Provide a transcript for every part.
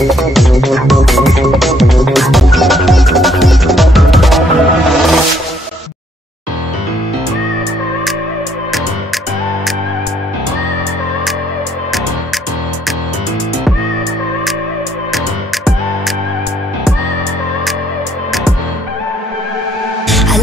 I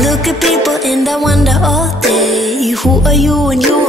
look at people and I wonder all day Who are you and you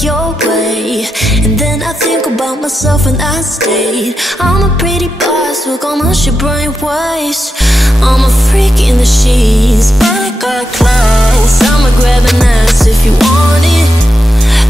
your way. And then I think about myself and I stayed. I'm a pretty boss with all my shit bright ways I'm a freak in the sheets, but I got class I'ma grab an ass if you want it.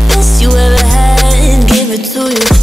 Best you ever had, give it to you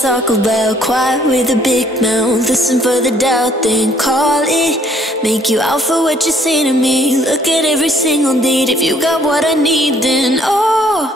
talk about. Quiet with a big mouth. Listen for the doubt, then call it. Make you out for what you say to me. Look at every single date. If you got what I need, then oh,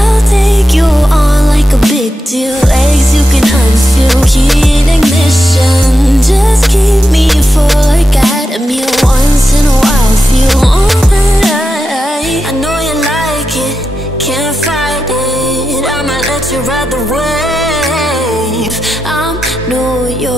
I'll take you on like a big deal. Legs you can unseal. In ignition. Just keep me full like I had a meal once in a while. Feel alright. I know you like it. Can't fight it. I'ma let you ride the wave.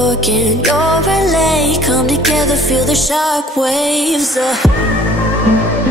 And you're LA. Come together, feel the shock waves. Uh.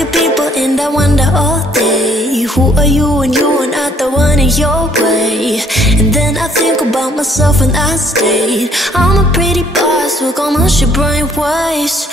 At people and I wonder all day Who are you and you are not the one in your way? And then I think about myself and I stayed I'm a pretty boss with my shit bright ways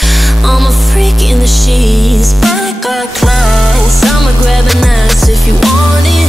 I'm a freak in the sheets, I got class I'ma grab an ass if you want it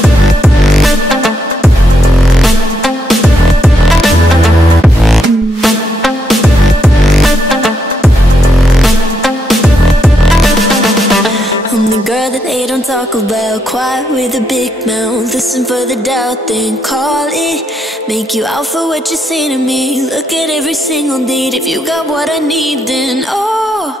that they don't talk about. Quiet with a big mouth, listen for the doubt, then call it. Make you out for what you say to me. Look at every single date. If you got what I need, then oh,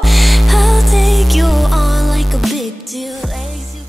I'll take you on like a big deal. Eggs you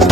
can.